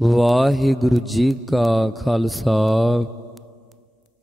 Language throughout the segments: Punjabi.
ਵਾਹਿਗੁਰੂ ਜੀ ਕਾ ਖਾਲਸਾ,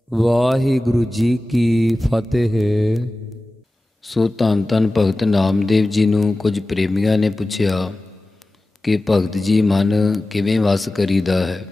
ਵਾਹਿਗੁਰੂ ਜੀ ਕੀ ਫਤਿਹ। ਸੋ ਧੰਨ ਧੰਨ ਭਗਤ ਨਾਮਦੇਵ ਜੀ ਨੂੰ ਕੁਝ ਪ੍ਰੇਮੀਆਂ ਨੇ ਪੁੱਛਿਆ ਕਿ ਭਗਤ ਜੀ ਮਨ ਕਿਵੇਂ ਵਸ ਕਰੀਦਾ ਹੈ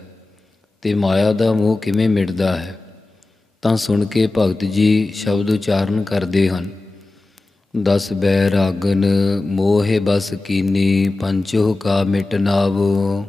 ਤੇ ਮਾਇਆ ਦਾ ਮੋਹ ਕਿਵੇਂ ਮਿਟਦਾ ਹੈ, ਤਾਂ ਸੁਣ ਕੇ ਭਗਤ ਜੀ ਸ਼ਬਦ ਉਚਾਰਨ ਕਰਦੇ ਹਨ। ਦਸ ਬੈ ਰਾਗਨ ਮੋਹਿ ਬਸ ਕੀਨੀ ਪੰਚੋ ਕਾ ਮਿਟਨਾਵੋ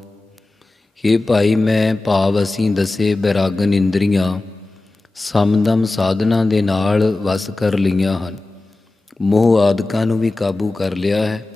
हे ਭਾਈ, ਮੈਂ ਭਾਵ ਅਸੀਂ ਦਸੇ ਬੈਰਾਗਨ ਇੰਦਰੀਆਂ ਸਮਦਮ ਸਾਧਨਾ ਦੇ ਨਾਲ ਵਸ ਕਰ ਲਈਆਂ ਹਨ। ਮੋਹ ਆਦਿਕਾਂ ਨੂੰ ਵੀ ਕਾਬੂ ਕਰ ਲਿਆ ਹੈ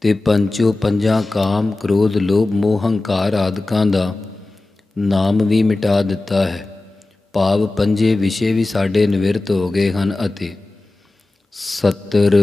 ਤੇ ਪੰਚੋ ਪੰਜਾਂ ਕਾਮ ਕ੍ਰੋਧ ਲੋਭ ਮੋਹ ਹੰਕਾਰ ਆਦਿਕਾਂ ਦਾ ਨਾਮ ਵੀ ਮਿਟਾ ਦਿੱਤਾ ਹੈ। ਭਾਵ ਪੰਜੇ ਵਿਸ਼ੇ ਵੀ ਸਾਡੇ ਨਿਵਰਤ ਹੋ ਗਏ ਹਨ ਅਤੇ ਸਤਰ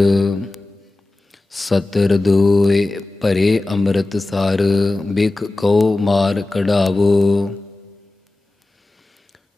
ਸਤਰ ਦੋਏ ਭਰੇ ਅੰਮ੍ਰਿਤ ਸਾਰ, ਬਿਖ ਕਉ ਮਾਰ ਕਢਾਵੋ।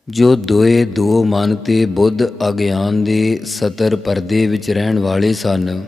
ਜੋ ਦੋਏ ਦੋ ਮਨ ਤੇ ਬੁੱਧ ਅਗਿਆਨ ਦੇ ਸਤਰ ਪਰਦੇ ਵਿੱਚ ਰਹਿਣ ਵਾਲੇ ਸਨ,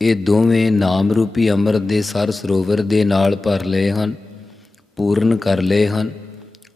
ਇਹ ਦੋਵੇਂ ਨਾਮ ਰੂਪੀ ਅੰਮ੍ਰਿਤ ਦੇ ਸਰ ਸਰੋਵਰ ਦੇ ਨਾਲ ਭਰ ਲਏ ਹਨ, ਪੂਰਨ ਕਰ ਲਏ ਹਨ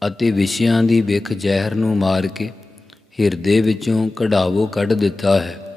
ਅਤੇ ਵਿਸ਼ਿਆਂ ਦੀ ਵਿਖ ਜ਼ਹਿਰ ਨੂੰ ਮਾਰ ਕੇ ਹਿਰਦੇ ਵਿੱਚੋਂ ਕਢਾਵੋ ਕੱਢ ਦਿੱਤਾ ਹੈ।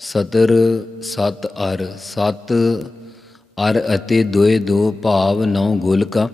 ਸਤਰ ਸਤ ਅਰ ਸਤ ਅਰ ਅਤੇ ਦੋਏ ਦੋ ਭਾਵ ਨੌ ਗੋਲਕਾ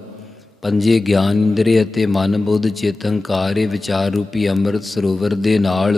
ਪੰਜੇ ਗਿਆਨ ਇੰਦਰੀ ਅਤੇ ਮਨ ਬੁੱਧ ਚੇਤ ਹੰਕਾਰ ਇਹ ਵਿਚਾਰ ਰੂਪੀ ਅੰਮ੍ਰਿਤ ਸਰੋਵਰ ਦੇ ਨਾਲ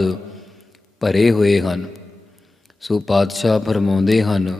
ਭਰੇ ਹੋਏ ਹਨ। ਸੋ ਪਾਤਸ਼ਾਹ ਫਰਮਾਉਂਦੇ ਹਨ,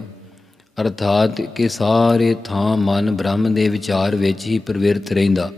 ਅਰਥਾਤ ਕਿ ਸਾਰੇ ਥਾਂ ਮਨ ਬ੍ਰਹਮ ਦੇ ਵਿਚਾਰ ਵਿੱਚ ਹੀ ਪ੍ਰਵਿਰਤ ਰਹਿੰਦਾ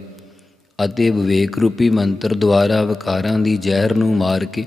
ਅਤੇ ਵਿਵੇਕ ਰੂਪੀ ਮੰਤਰ ਦੁਆਰਾ ਵਿਕਾਰਾਂ ਦੀ ਜ਼ਹਿਰ ਨੂੰ ਮਾਰ ਕੇ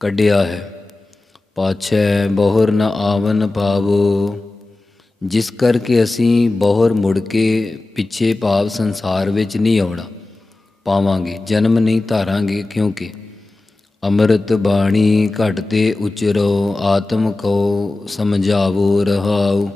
ਕੱਢਿਆ ਹੈ। ਪਾਛੈ ਬਹੁਰ ਨ ਆਵਨ ਪਾਵੋ ਜਿਸ ਕਰਕੇ ਅਸੀਂ ਬਹੁਰ ਮੁੜ ਕੇ ਪਿੱਛੇ ਭਾਵ ਸੰਸਾਰ ਵਿੱਚ ਨਹੀਂ ਆਉਣਾ, ਪਾਵਾਂਗੇ, ਜਨਮ ਨਹੀਂ ਧਾਰਾਂਗੇ, ਕਿਉਂਕਿ ਅੰਮ੍ਰਿਤ ਬਾਣੀ ਘਟ ਤੇ ਉਚਰੋ, ਆਤਮ ਕੋ ਸਮਝਾਵੋ, ਰਹਾਉ।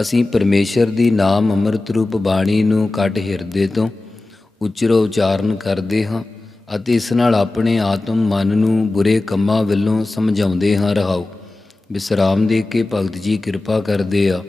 ਅਸੀਂ ਪਰਮੇਸ਼ਰ ਦੀ ਨਾਮ ਅੰਮ੍ਰਿਤ ਰੂਪ ਬਾਣੀ ਨੂੰ ਘਟ ਹਿਰਦੇ ਤੋਂ ਉਚਰੋ ਉਚਾਰਨ ਕਰਦੇ ਹਾਂ। ਅਤੇ ਇਸ ਨਾਲ ਆਪਣੇ ਆਤਮ ਮਨ ਨੂੰ ਬੁਰੇ ਕੰਮਾਂ ਵੱਲੋਂ ਸਮਝਾਉਂਦੇ ਹਾਂ, ਰਹਾਓ। ਵਿਸਰਾਮ ਦੇ ਕੇ ਭਗਤ ਜੀ ਕਿਰਪਾ ਕਰਦੇ ਆ।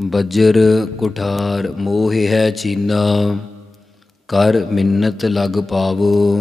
ਬੱਜਰ ਕੁਠਾਰ ਮੋਹ ਹੈ ਚੀਨਾ, ਕਰ ਮਿੰਨਤ ਲਗ ਪਾਵੋ।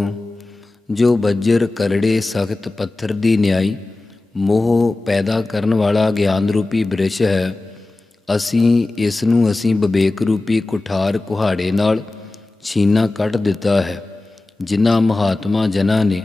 ਜੋ ਬੱਜਰ ਕਰੜੇ ਸਖਤ ਪੱਥਰ ਦੀ ਨਿਆਈ, ਮੋਹ ਪੈਦਾ ਕਰਨ ਵਾਲਾ ਗਿਆਨ ਰੂਪੀ ਬ੍ਰਿਸ਼ ਹੈ। ਅਸੀਂ ਇਸ ਨੂੰ ਅਸੀਂ ਵਿਵੇਕ ਰੂਪੀ ਕੁਠਾਰ ਕੁਹਾੜੇ ਨਾਲ ਛੀਨਾ ਕੱਢ ਦਿੱਤਾ ਹੈ। ਜਿਨ੍ਹਾਂ ਮਹਾਤਮਾ ਜਨਾਂ ਨੇ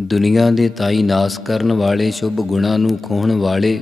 ਦੁਨੀਆ ਦੇ ਤਾਈ ਨਾਸ ਕਰਨ ਵਾਲੇ ਸ਼ੁਭ ਗੁਣਾਂ ਨੂੰ ਖੋਹਣ ਵਾਲੇ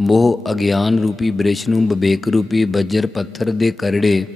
ਮੋਹ ਅਗਿਆਨ ਰੂਪੀ ਬ੍ਰਿਸ਼ ਨੂੰ ਵਿਵੇਕ ਰੂਪੀ ਬੱਜਰ ਪੱਥਰ ਦੇ ਕਰੜੇ,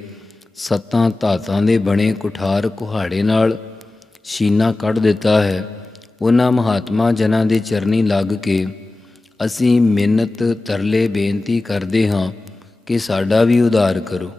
ਸੱਤਾਂ ਧਾਤਾਂ ਦੇ ਬਣੇ ਕੁਠਾਰ ਕੁਹਾੜੇ ਨਾਲ ਸ਼ੀਨਾ ਕੱਢ ਦਿੱਤਾ ਹੈ। ਉਹਨਾਂ ਮਹਾਤਮਾ ਜਨਾਂ ਦੇ ਚਰਨੀ ਲੱਗ ਕੇ ਅਸੀਂ ਮਿੰਨਤ ਤਰਲੇ ਬੇਨਤੀ ਕਰਦੇ ਹਾਂ ਕਿ ਸਾਡਾ ਵੀ ਉਧਾਰ ਕਰੋ।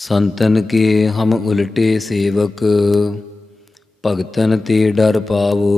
ਸੰਤਨ ਕੇ ਹਮ ਉਲਟੇ ਸੇਵਕ, ਭਗਤਨ ਤੇ ਡਰ ਪਾਵੋ।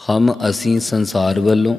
ਹਮ ਅਸੀਂ ਸੰਸਾਰ ਵੱਲੋਂ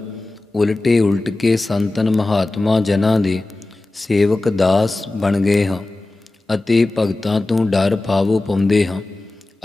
ਉਲਟੇ ਉਲਟ ਕੇ ਸੰਤਨ ਮਹਾਤਮਾ ਜਨਾਂ ਦੇ ਸੇਵਕ ਦਾਸ ਬਣ ਗਏ ਹਾਂ ਅਤੇ ਭਗਤਾਂ ਤੋਂ ਡਰ ਪਾਵੋ ਪਾਉਂਦੇ ਹਾਂ।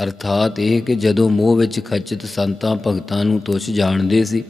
ਅਰਥਾਤ ਇਹ ਕਿ ਜਦੋਂ ਮੋਹ ਵਿੱਚ ਖਚਿਤ ਸੰਤਾਂ ਭਗਤਾਂ ਨੂੰ ਤੁਛ ਜਾਣਦੇ ਸੀ,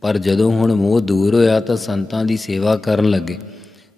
ਪਰ ਜਦੋਂ ਹੁਣ ਮੋਹ ਦੂਰ ਹੋਇਆ ਤਾਂ ਸੰਤਾਂ ਦੀ ਸੇਵਾ ਕਰਨ ਲੱਗੇ।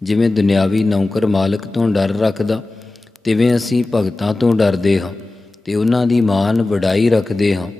ਜਿਵੇਂ ਦੁਨਿਆਵੀ ਨੌਕਰ ਮਾਲਕ ਤੋਂ ਡਰ ਰੱਖਦਾ, ਤਿਵੇਂ ਅਸੀਂ ਭਗਤਾਂ ਤੋਂ ਡਰਦੇ ਹਾਂ, ਤੇ ਉਹਨਾਂ ਦੀ ਮਾਨ ਵਡਾਈ ਰੱਖਦੇ ਹਾਂ।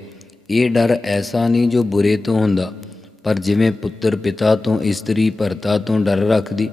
ਇਹ ਡਰ ਐਸਾ ਨਹੀਂ ਜੋ ਬੁਰੇ ਤੋਂ ਹੁੰਦਾ, ਪਰ ਜਿਵੇਂ ਪੁੱਤਰ ਪਿਤਾ ਤੋਂ ਇਸਤਰੀ ਭਰਤਾ ਤੋਂ ਡਰ ਰੱਖਦੀ,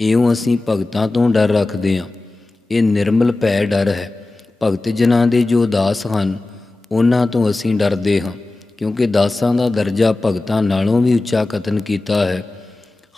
ਇਉਂ ਅਸੀਂ ਭਗਤਾਂ ਤੋਂ ਡਰ ਰੱਖਦੇ ਹਾਂ। ਇਹ ਨਿਰਮਲ ਭੈ ਡਰ ਹੈ। ਭਗਤ ਜਨਾਂ ਦੇ ਜੋ ਦਾਸ ਹਨ, ਉਹਨਾਂ ਤੋਂ ਅਸੀਂ ਡਰਦੇ ਹਾਂ, ਕਿਉਂਕਿ ਦਾਸਾਂ ਦਾ ਦਰਜਾ ਭਗਤਾਂ ਨਾਲੋਂ ਵੀ ਉੱਚਾ ਕਥਨ ਕੀਤਾ ਹੈ।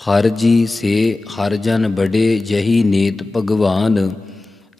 ਹਰ ਜੀ ਸੇ ਹਰ ਜਨ ਬੜੇ ਜਹੀ ਨੇਤ ਭਗਵਾਨ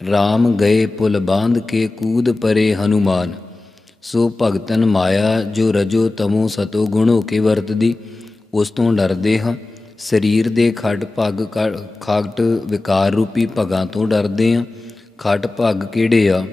RAM ਗਏ ਪੁਲ ਬਾਂਧ ਕੇ ਕੂਦ ਪਰੇ ਹਨੂਮਾਨ। ਸੋ ਭਗਤਨ ਮਾਇਆ ਜੋ ਰਜੋ ਤਮੋ ਸਤੋ ਗੁਣ ਹੋ ਕੇ ਵਰਤਦੀ, ਉਸ ਤੋਂ ਡਰਦੇ ਹਾਂ। ਸਰੀਰ ਦੇ ਖੱਟ ਭਗ ਖਾਗਟ ਵਿਕਾਰ ਰੂਪੀ ਭਗਾਂ ਤੋਂ ਡਰਦੇ ਹਾਂ। ਖੱਟ ਭਗ ਕਿਹੜੇ ਆ?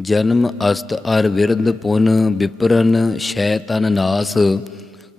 ਜਨਮ ਅਸਤ ਅਰ ਵਿਰਧ ਪੁਨ ਵਿਪਰਨ ਸ਼ੈ ਤਨ ਨਾਸ।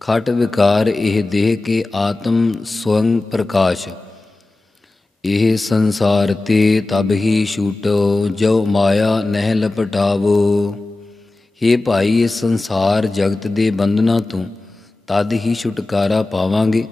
ਖਟ ਵਿਕਾਰ ਇਹ ਦੇਹ ਕੇ ਆਤਮ ਸਵੰ ਪ੍ਰਕਾਸ਼। ਇਹ ਸੰਸਾਰ ਤੇ ਤਬ ਹੀ ਛੂਟੋ ਜੋ ਮਾਇਆ ਨਹਿ ਲਪਟਾਵੋ। हे ਭਾਈ ਇਹ ਸੰਸਾਰ ਜਗਤ ਦੇ ਬੰਧਨਾਂ ਤੋਂ ਤਦ ਹੀ ਛੁਟਕਾਰਾ ਪਾਵਾਂਗੇ,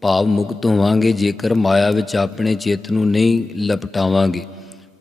ਭਾਵ ਮੁਕਤ ਹੋਵਾਂਗੇ, ਜੇਕਰ ਮਾਇਆ ਵਿੱਚ ਆਪਣੇ ਚੇਤ ਨੂੰ ਨਹੀਂ ਲਪਟਾਵਾਂਗੇ,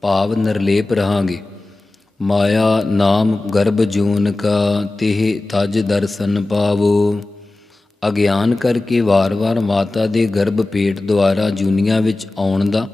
ਭਾਵ ਨਿਰਲੇਪ ਰਹਾਂਗੇ। ਮਾਇਆ ਨਾਮ ਗਰਭ ਜੂਨ ਕਾ, ਤਿਹ ਤਜ ਦਰਸ਼ਨ ਪਾਵੋ। ਅਗਿਆਨ ਕਰਕੇ ਵਾਰ-ਵਾਰ ਮਾਤਾ ਦੇ ਗਰਭ ਪੇਟ ਦੁਆਰਾ ਜੁਨੀਆਂ ਵਿੱਚ ਆਉਣ ਦਾ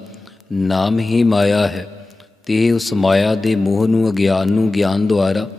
ਨਾਮ ਹੀ ਮਾਇਆ ਹੈ। ਤੇ ਉਸ ਮਾਇਆ ਦੇ ਮੋਹ ਨੂੰ, ਅਗਿਆਨ ਨੂੰ ਗਿਆਨ ਦੁਆਰਾ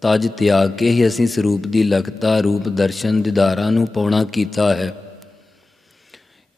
ਤਜ ਤਿਆਗ ਕੇ ਹੀ ਅਸੀਂ ਸਰੂਪ ਦੀ ਲਖਤਾ ਰੂਪ ਦਰਸ਼ਨ ਦਿਦਾਰਾਂ ਨੂੰ ਪਾਉਣਾ ਕੀਤਾ ਹੈ।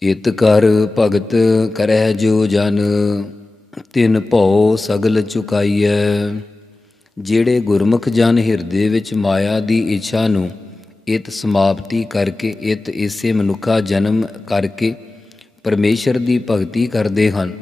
ਇਤ ਕਰ ਭਗਤ ਕਰਹਿ ਜੋ ਜਨ, ਤਿਨ ਭਉ ਸਗਲ ਚੁਕਾਈਐ। ਜਿਹੜੇ ਗੁਰਮੁਖ ਜਨ ਹਿਰਦੇ ਵਿੱਚ ਮਾਇਆ ਦੀ ਇੱਛਾ ਨੂੰ ਇਤ ਸਮਾਪਤੀ ਕਰਕੇ, ਇਤ ਇਸੇ ਮਨੁੱਖਾ ਜਨਮ ਕਰਕੇ ਪਰਮੇਸ਼ਰ ਦੀ ਭਗਤੀ ਕਰਦੇ ਹਨ।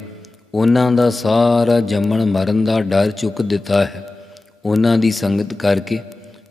ਉਹਨਾਂ ਦਾ ਸਾਰਾ ਜੰਮਣ ਮਰਨ ਦਾ ਡਰ ਚੁੱਕ ਦਿੱਤਾ ਹੈ। ਉਹਨਾਂ ਦੀ ਸੰਗਤ ਕਰਕੇ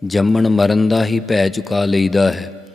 ਜੰਮਣ ਮਰਨ ਦਾ ਹੀ ਭੈ ਚੁਕਾ ਲਈਦਾ ਹੈ।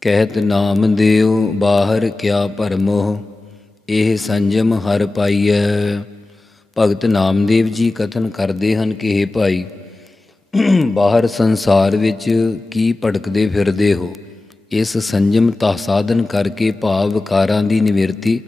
ਕਹਿਤ ਨਾਮ ਦਿਓ ਬਾਹਰ ਕਿਆ ਭਰਮੋਹ ਇਹ ਸੰਜਮ ਹਰ ਪਾਈਐ। ਭਗਤ ਨਾਮਦੇਵ ਜੀ ਕਥਨ ਕਰਦੇ ਹਨ ਕਿ हे ਭਾਈ ਬਾਹਰ ਸੰਸਾਰ ਵਿੱਚ ਕੀ ਭਟਕਦੇ ਫਿਰਦੇ ਹੋ? ਇਸ ਸੰਜਮ ਤਾ ਸਾਧਨ ਕਰਕੇ ਭਾਵ ਵਿਕਾਰਾਂ ਦੀ ਨਿਵਰਤੀ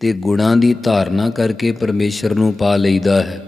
ਤੇ ਗੁਣਾਂ ਦੀ ਧਾਰਨਾ ਕਰਕੇ ਪਰਮੇਸ਼ਰ ਨੂੰ ਪਾ ਲਈਦਾ ਹੈ।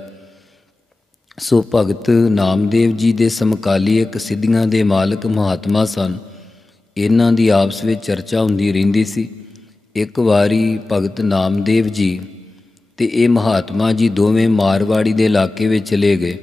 ਸੋ ਭਗਤ ਨਾਮਦੇਵ ਜੀ ਦੇ ਸਮਕਾਲੀ ਇੱਕ ਸਿੱਧੀਆਂ ਦੇ ਮਾਲਕ ਮਹਾਤਮਾ ਸਨ। ਇਹਨਾਂ ਦੀ ਆਪਸ ਵਿੱਚ ਚਰਚਾ ਹੁੰਦੀ ਰਹਿੰਦੀ ਸੀ। ਇੱਕ ਵਾਰੀ ਭਗਤ ਨਾਮਦੇਵ ਜੀ ਤੇ ਇਹ ਮਹਾਤਮਾ ਜੀ ਦੋਵੇਂ ਮਾਰਵਾੜੀ ਦੇ ਇਲਾਕੇ ਵਿੱਚ ਚਲੇ ਗਏ।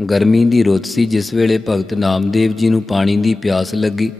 ਗਰਮੀ ਦੀ ਰੁੱਤ ਸੀ, ਜਿਸ ਵੇਲੇ ਭਗਤ ਨਾਮਦੇਵ ਜੀ ਨੂੰ ਪਾਣੀ ਦੀ ਪਿਆਸ ਲੱਗੀ,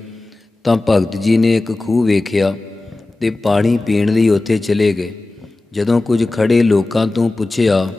ਤਾਂ ਭਗਤ ਜੀ ਨੇ ਇੱਕ ਖੂਹ ਵੇਖਿਆ ਤੇ ਪਾਣੀ ਪੀਣ ਲਈ ਉੱਥੇ ਚਲੇ ਗਏ। ਜਦੋਂ ਕੁਝ ਖੜੇ ਲੋਕਾਂ ਤੋਂ ਪੁੱਛਿਆ,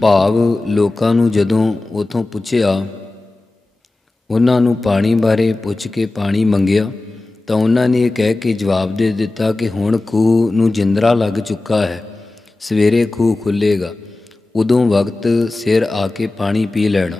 ਭਾਵ ਲੋਕਾਂ ਨੂੰ ਜਦੋਂ ਉਥੋਂ ਪੁੱਛਿਆ, ਉਹਨਾਂ ਨੂੰ ਪਾਣੀ ਬਾਰੇ ਪੁੱਛ ਕੇ ਪਾਣੀ ਮੰਗਿਆ, ਤਾਂ ਉਹਨਾਂ ਨੇ ਇਹ ਕਹਿ ਕੇ ਜਵਾਬ ਦੇ ਦਿੱਤਾ ਕਿ ਹੁਣ ਖੂਹ ਨੂੰ ਜਿੰਦਰਾ ਲੱਗ ਚੁੱਕਾ ਹੈ, ਸਵੇਰੇ ਖੂਹ ਖੁੱਲੇਗਾ ਉਦੋਂ ਵਕਤ ਸਿਰ ਆ ਕੇ ਪਾਣੀ ਪੀ ਲੈਣਾ।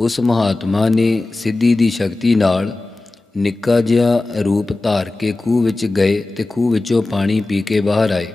ਉਸ ਮਹਾਤਮਾ ਨੇ ਸਿੱਧੀ ਦੀ ਸ਼ਕਤੀ ਨਾਲ ਨਿੱਕਾ ਜਿਹਾ ਰੂਪ ਧਾਰ ਕੇ ਖੂਹ ਵਿੱਚ ਗਏ ਤੇ ਖੂਹ ਵਿੱਚੋਂ ਪਾਣੀ ਪੀ ਕੇ ਬਾਹਰ ਆਏ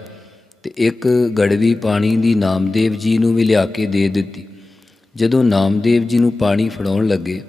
ਤੇ ਇੱਕ ਗੜਵੀ ਪਾਣੀ ਦੀ ਨਾਮਦੇਵ ਜੀ ਨੂੰ ਵੀ ਲਿਆ ਕੇ ਦੇ ਦਿੱਤੀ। ਜਦੋਂ ਨਾਮਦੇਵ ਜੀ ਨੂੰ ਪਾਣੀ ਫੜਾਉਣ ਲੱਗੇ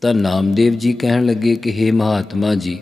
ਤਾਂ ਨਾਮਦੇਵ ਜੀ ਕਹਿਣ ਲੱਗੇ ਕਿ हे ਮਹਾਤਮਾ ਜੀ,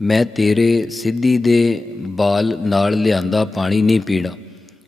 ਮੈਂ ਤੇਰੇ ਸਿੱਧੀ ਦੇ ਬਾਲ ਨਾਲ ਲਿਆਂਦਾ ਪਾਣੀ ਨਹੀਂ ਪੀਣਾ।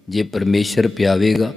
ਜੇ ਪਰਮੇਸ਼ਰ ਪਿਆਵੇਗਾ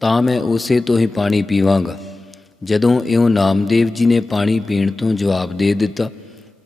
ਤਾਂ ਮੈਂ ਉਸੇ ਤੋਂ ਹੀ ਪਾਣੀ ਪੀਵਾਂਗਾ। ਜਦੋਂ ਇਉਂ ਨਾਮਦੇਵ ਜੀ ਨੇ ਪਾਣੀ ਪੀਣ ਤੋਂ ਜਵਾਬ ਦੇ ਦਿੱਤਾ,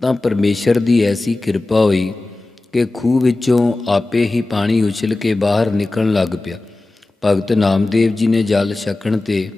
ਤਾਂ ਪਰਮੇਸ਼ਰ ਦੀ ਐਸੀ ਕਿਰਪਾ ਹੋਈ ਕਿ ਖੂਹ ਵਿੱਚੋਂ ਆਪੇ ਹੀ ਪਾਣੀ ਉਛਲ ਕੇ ਬਾਹਰ ਨਿਕਲਣ ਲੱਗ ਪਿਆ। ਭਗਤ ਨਾਮਦੇਵ ਜੀ ਨੇ ਜਲ ਛਕਣ ਤੇ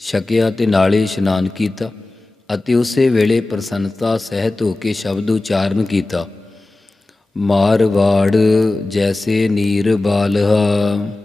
ਛਕਿਆ ਤੇ ਨਾਲੇ ਇਸ਼ਨਾਨ ਕੀਤਾ ਅਤੇ ਉਸੇ ਵੇਲੇ ਪ੍ਰਸੰਨਤਾ ਸਹਿਤ ਹੋ ਕੇ ਸ਼ਬਦ ਉਚਾਰਨ ਕੀਤਾ, ਮਾਰਵਾੜ ਜੈਸੇ ਨੀਰ ਬਾਲਹਾ।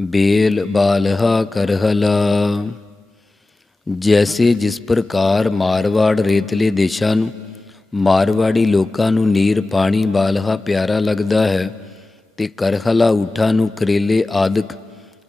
ਬੇਲ ਬਾਲਹਾ ਕਰਹਲਾ। ਜੈਸੇ ਜਿਸ ਪ੍ਰਕਾਰ ਮਾਰਵਾੜ ਰੇਤਲੇ ਦੇਸ਼ਾਂ ਨੂੰ, ਮਾਰਵਾੜੀ ਲੋਕਾਂ ਨੂੰ ਨੀਰ ਪਾਣੀ ਬਾਲਹਾ ਪਿਆਰਾ ਲੱਗਦਾ ਹੈ ਤੇ ਕਰਹਲਾ ਊਠਾਂ ਨੂੰ ਕਰੇਲੇ ਆਦਿਕ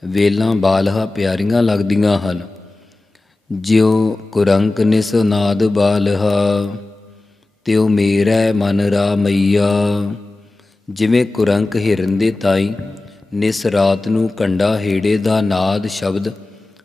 ਵੇਲਾਂ ਬਾਲਹਾ ਪਿਆਰੀਆਂ ਲੱਗਦੀਆਂ ਹਨ। ਜਿਉ ਕੁਰੰਕ ਨਿਸ ਨਾਦ ਬਾਲਹਾ, ਤਿਉ ਮੇਰਾ ਮਨ ਰਾਮਈਆ। ਜਿਵੇਂ ਕੁਰੰਕ ਹਿਰਨ ਦੇ ਤਾਈ ਨਿਸ ਰਾਤ ਨੂੰ ਕੰਡਾ ਹੇੜੇ ਦਾ ਨਾਦ ਸ਼ਬਦ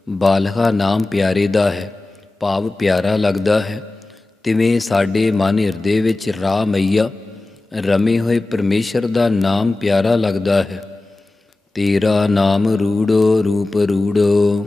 ਬਾਲਹਾ ਨਾਮ ਪਿਆਰੇ ਦਾ ਹੈ, ਭਾਵ ਪਿਆਰਾ ਲੱਗਦਾ ਹੈ। ਤਿਵੇਂ ਸਾਡੇ ਮਨ ਹਿਰਦੇ ਵਿੱਚ ਰਾਹ ਮਈਆ, ਰਮੇ ਹੋਏ ਪਰਮੇਸ਼ਰ ਦਾ ਨਾਮ ਪਿਆਰਾ ਲੱਗਦਾ ਹੈ। ਤੇਰਾ ਨਾਮ ਰੂੜੋ, ਰੂਪ ਰੂੜੋ।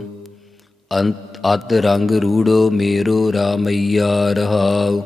ਅੰਤ, ਅਤ ਰੰਗ ਰੂੜੋ, ਮੇਰੋ ਰਾਮਈਆ ਰਹਾਉ।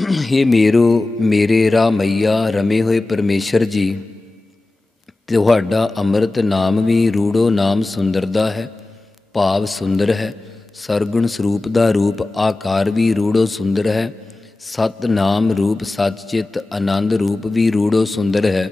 हे ਮੇਰੋ, ਮੇਰੇ ਰਾਮਈਆ ਰਮੇ ਹੋਏ ਪਰਮੇਸ਼ਰ ਜੀ ਤੁਹਾਡਾ ਅੰਮ੍ਰਿਤ ਨਾਮ ਵੀ ਰੂੜੋ ਨਾਮ ਸੁੰਦਰਦਾ ਹੈ, ਭਾਵ ਸੁੰਦਰ ਹੈ। ਸਰਗੁਣ ਸਰੂਪ ਦਾ ਰੂਪ ਆਕਾਰ ਵੀ ਰੂੜੋ ਸੁੰਦਰ ਹੈ। ਸਤ ਨਾਮ ਰੂਪ ਸੱਚ ਆਨੰਦ ਰੂਪ ਵੀ ਰੂੜੋ ਸੁੰਦਰ ਹੈ।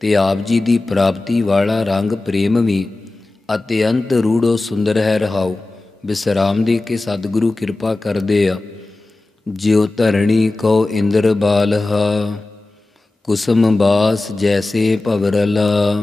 ਤੇ ਆਪ ਜੀ ਦੀ ਪ੍ਰਾਪਤੀ ਵਾਲਾ ਰੰਗ ਪ੍ਰੇਮ ਵੀ ਅਤਿਅੰਤ ਰੂੜੋ ਸੁੰਦਰ ਹੈ ਰਹਾਉ। ਬਿਸਰਾਮ ਦੇ ਕੇ ਸਤਿਗੁਰੂ ਕਿਰਪਾ ਕਰਦੇ ਆ। ਜਿਉ ਧਰਣੀ ਕੋ ਇੰਦਰ ਬਾਲਹਾ। ਕੁਸਮ ਬਾਸ ਜੈਸੇ ਭਵਰਲਾ।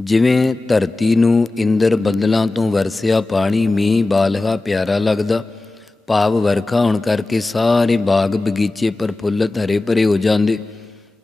ਜਿਵੇਂ ਧਰਤੀ ਨੂੰ ਇੰਦਰ ਬੱਦਲਾਂ ਤੋਂ ਵਰਸਿਆ ਪਾਣੀ ਮੀਂਹ ਬਾਲਹਾ ਪਿਆਰਾ ਲੱਗਦਾ। ਭਾਵ ਵਰਖਾ ਹੋਣ ਕਰਕੇ ਸਾਰੇ ਬਾਗ ਬਗੀਚੇ ਪ੍ਰਫੁੱਲਤ ਹਰੇ ਭਰੇ ਹੋ ਜਾਂਦੇ।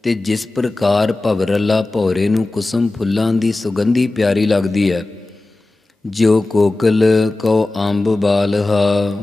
ਤੇ ਜਿਸ ਪ੍ਰਕਾਰ ਭਵਰਲਾ ਭੌਰੇ ਨੂੰ ਕੁਸਮ ਫੁੱਲਾਂ ਦੀ ਸੁਗੰਧੀ ਪਿਆਰੀ ਲੱਗਦੀ ਹੈ। ਜਿਉ ਕੋਕਲ ਕੋ ਅੰਬ ਬਾਲਹਾ,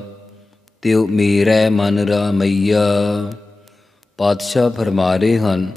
ਤਿਉ ਮੇਰਾ ਮਨ ਰਾਮਈਆ। ਪਾਤਸ਼ਾਹ ਫਰਮਾ ਰਹੇ ਹਨ,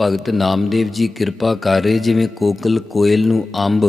ਭਗਤ ਨਾਮਦੇਵ ਜੀ ਕਿਰਪਾ ਕਰ ਰਹੇ ਜਿਵੇਂ ਕੋਕਲ ਕੋਇਲ ਨੂੰ ਅੰਬ,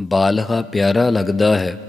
ਬਾਲਹਾ ਪਿਆਰਾ ਲੱਗਦਾ ਹੈ,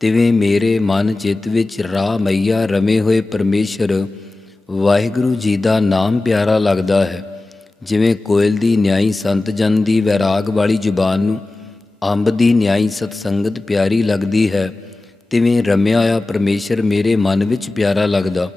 ਤਿਵੇਂ ਮੇਰੇ ਮਨ ਚਿੱਤ ਵਿੱਚ ਰਾਹ ਮਈਆ ਰਮੇ ਹੋਏ ਪਰਮੇਸ਼ਰ, ਵਾਹਿਗੁਰੂ ਜੀ ਦਾ ਨਾਮ ਪਿਆਰਾ ਲੱਗਦਾ ਹੈ। ਜਿਵੇਂ ਕੋਇਲ ਦੀ ਨਿਆਈ ਸੰਤ ਜਨ ਦੀ ਵੈਰਾਗ ਵਾਲੀ ਜ਼ੁਬਾਨ ਨੂੰ ਅੰਬ ਦੀ ਨਿਆਈ ਸਤਸੰਗਤ ਪਿਆਰੀ ਲੱਗਦੀ ਹੈ, ਤਿਵੇਂ ਰਮਿਆ ਹੋਇਆ ਪਰਮੇਸ਼ਰ ਮੇਰੇ ਮਨ ਵਿੱਚ ਪਿਆਰਾ ਲੱਗਦਾ।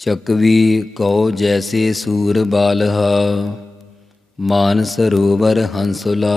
ਚਕਵੀ ਕਉ ਜੈਸੇ ਸੂਰ ਬਾਲਹਾ, ਮਾਨ ਸਰੋਵਰ ਹੰਸੁਲਾ।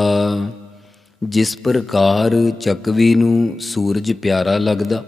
ਜਿਸ ਪ੍ਰਕਾਰ ਚਕਵੀ ਨੂੰ ਸੂਰਜ ਪਿਆਰਾ ਲੱਗਦਾ,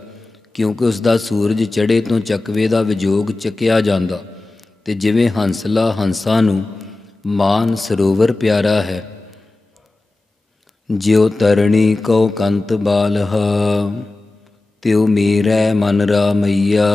ਕਿਉਂਕਿ ਉਸ ਦਾ ਸੂਰਜ ਚੜੇ ਤੋਂ ਚਕਵੇ ਦਾ ਵਿਜੋਗ ਚੱਕਿਆ ਜਾਂਦਾ। ਤੇ ਜਿਵੇਂ ਹੰਸਲਾ ਹੰਸਾਂ ਨੂੰ, ਮਾਨ ਸਰੋਵਰ ਪਿਆਰਾ ਹੈ। ਜਿਉ ਤਰਣੀ ਕਉ ਕੰਤ ਬਾਲਹਾ, ਤਿਉ ਮੇਰੈ ਮਨ ਰਾਮਈਆ।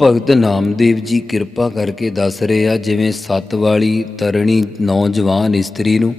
ਭਗਤ ਨਾਮਦੇਵ ਜੀ ਕਿਰਪਾ ਕਰਕੇ ਦੱਸ ਰਹੇ ਆ, ਜਿਵੇਂ ਸੱਤ ਵਾਲੀ ਤਰਣੀ ਨੌਜਵਾਨ ਇਸਤਰੀ ਨੂੰ,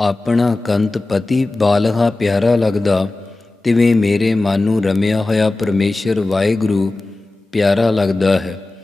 ਆਪਣਾ ਕੰਤ ਪਤੀ ਬਾਲਹਾ ਪਿਆਰਾ ਲੱਗਦਾ, ਤਿਵੇਂ ਮੇਰੇ ਮਨ ਨੂੰ ਰਮਿਆ ਹੋਇਆ ਪਰਮੇਸ਼ਰ ਵਾਹਿਗੁਰੂ ਪਿਆਰਾ ਲੱਗਦਾ ਹੈ।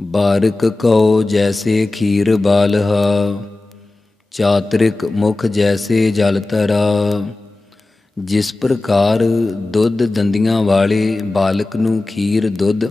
ਬਾਰਕ ਕਉ ਜੈਸੇ ਖੀਰ ਬਾਲਹਾ, ਚਾਤਰਿਕ ਮੁਖ ਜੈਸੇ ਜਲ ਤਰਾ ਜਿਸ ਪ੍ਰਕਾਰ ਦੁੱਧ ਦੰਦੀਆਂ ਵਾਲੇ ਬਾਲਕ ਨੂੰ ਖੀਰ ਦੁੱਧ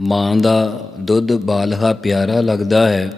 ਮਾਂ ਦਾ ਦੁੱਧ ਬਾਲਹਾ ਪਿਆਰਾ ਲੱਗਦਾ ਹੈ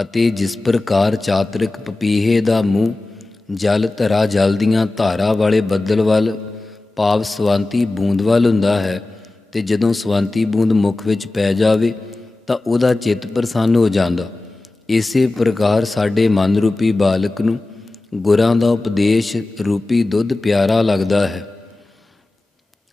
ਅਤੇ ਜਿਸ ਪ੍ਰਕਾਰ ਚਾਤਰਿਕ ਪਪੀਹੇ ਦਾ ਮੂੰਹ ਜਲ ਧਰਾ ਜਲ ਦੀਆਂ ਧਾਰਾ ਵਾਲੇ ਬੱਦਲ ਵੱਲ ਪਾਵ ਸਵੰਤੀ ਬੂੰਦ ਵੱਲ ਹੁੰਦਾ ਹੈ ਤੇ ਜਦੋਂ ਸਵੰਤੀ ਬੂੰਦ ਮੁਖ ਵਿੱਚ ਪੈ ਜਾਵੇ ਤਾਂ ਉਹਦਾ ਚਿੱਤ ਪ੍ਰਸੰਨ ਹੋ ਜਾਂਦਾ। ਇਸੇ ਪ੍ਰਕਾਰ ਸਾਡੇ ਮਨ ਰੂਪੀ ਬਾਲਕ ਨੂੰ ਗੁਰਾਂ ਦਾ ਉਪਦੇਸ਼ ਰੂਪੀ ਦੁੱਧ ਪਿਆਰਾ ਲੱਗਦਾ ਹੈ।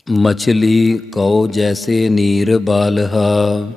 ਮਛਲੀ ਕਉ ਜੈਸੇ ਨੀਰ ਬਾਲਹਾ,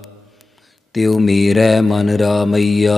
ਤਿਉ ਮੇਰੈ ਮਨ ਰਾਮਈਆ।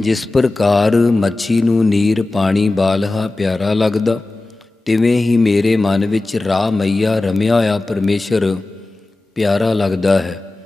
ਜਿਸ ਪ੍ਰਕਾਰ ਮੱਛੀ ਨੂੰ ਨੀਰ ਪਾਣੀ ਬਾਲਹਾ ਪਿਆਰਾ ਲੱਗਦਾ, ਤਿਵੇਂ ਹੀ ਮੇਰੇ ਮਨ ਵਿੱਚ ਰਾਹ ਮਈਆ ਰਮਿਆ ਹੋਇਆ ਪਰਮੇਸ਼ਰ, ਪਿਆਰਾ ਲੱਗਦਾ ਹੈ।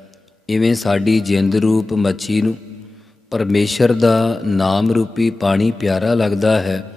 ਇਵੇਂ ਸਾਡੀ ਜਿੰਦ ਰੂਪ ਮੱਛੀ ਨੂੰ, ਪਰਮੇਸ਼ਰ ਦਾ ਨਾਮ ਰੂਪੀ ਪਾਣੀ ਪਿਆਰਾ ਲੱਗਦਾ ਹੈ।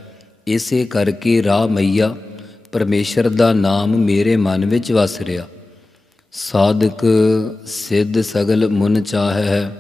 ਇਸੇ ਕਰਕੇ ਰਾਹ ਮਈਆ ਪਰਮੇਸ਼ਰ ਦਾ ਨਾਮ ਮੇਰੇ ਮਨ ਵਿੱਚ ਵਸ ਰਿਹਾ। ਸਾਧਕ ਸਿੱਧ ਸਗਲ ਮੁਨ ਚਾਹੈ,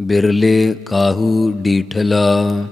ਬਿਰਲੇ ਕਾਹੂ ਡੀਠਲਾ।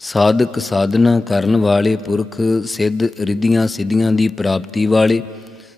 ਸਾਧਕ ਸਾਧਨਾ ਕਰਨ ਵਾਲੇ ਪੁਰਖ ਸਿੱਧ ਰਿੱਧੀਆਂ ਸਿੱਧੀਆਂ ਦੀ ਪ੍ਰਾਪਤੀ ਵਾਲੇ,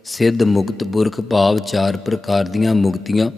ਸਿੱਧ ਮੁਕਤ ਪੁਰਖ ਭਾਵ ਚਾਰ ਪ੍ਰਕਾਰ ਦੀਆਂ ਮੁਕਤੀਆਂ,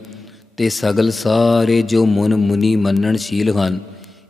ਤੇ ਸਗਲ ਸਾਰੇ ਜੋ ਮੁਨ ਮੁਨੀ ਮੰਨਣਸ਼ੀਲ ਹਨ,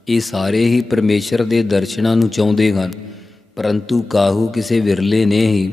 ਇਹ ਸਾਰੇ ਹੀ ਪਰਮੇਸ਼ਰ ਦੇ ਦਰਸ਼ਨਾਂ ਨੂੰ ਚਾਹੁੰਦੇ ਹਨ। ਪਰੰਤੂ ਕਾਹੂ ਕਿਸੇ ਵਿਰਲੇ ਨੇ ਹੀ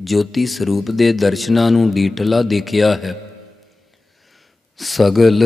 ਜੋਤੀ ਸਰੂਪ ਦੇ ਦਰਸ਼ਨਾਂ ਨੂੰ ਡੀਠਲਾ ਦੇਖਿਆ ਹੈ। ਸਗਲ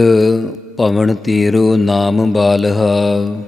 ਭਵਨ ਤੇਰੋ ਨਾਮ ਬਾਲਹਾ,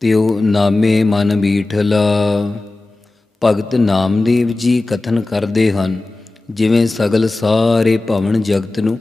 ਤਿਉ ਨਾਮੇ ਮਨ ਬੀਠਲਾ। ਭਗਤ ਨਾਮਦੇਵ ਜੀ ਕਥਨ ਕਰਦੇ ਹਨ, ਜਿਵੇਂ ਸਗਲ ਸਾਰੇ ਭਵਨ ਜਗਤ ਨੂੰ,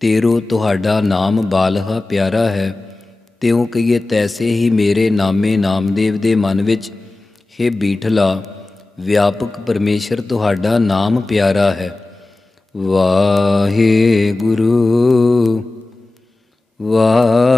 ਤੇਰੋ ਤੁਹਾਡਾ ਨਾਮ ਬਾਲਹਾ ਪਿਆਰਾ ਹੈ, ਤਿਉ ਕਹੀਏ ਤੈਸੇ ਹੀ ਮੇਰੇ ਨਾਮੇ ਨਾਮਦੇਵ ਦੇ ਮਨ ਵਿੱਚ ਹੈ ਬੀਠਲਾ ਵਿਆਪਕ ਪਰਮੇਸ਼ਰ ਤੁਹਾਡਾ ਨਾਮ ਪਿਆਰਾ ਹੈ। ਵਾਹਿਗੁਰੂ ਵਾਹਿਗੁਰੂ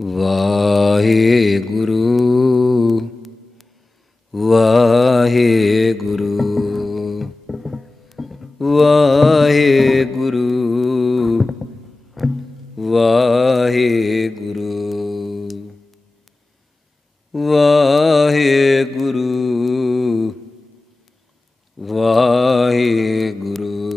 ਵਾਹਿਗੁਰੂ ਵਾਹਿਗੁਰੂ।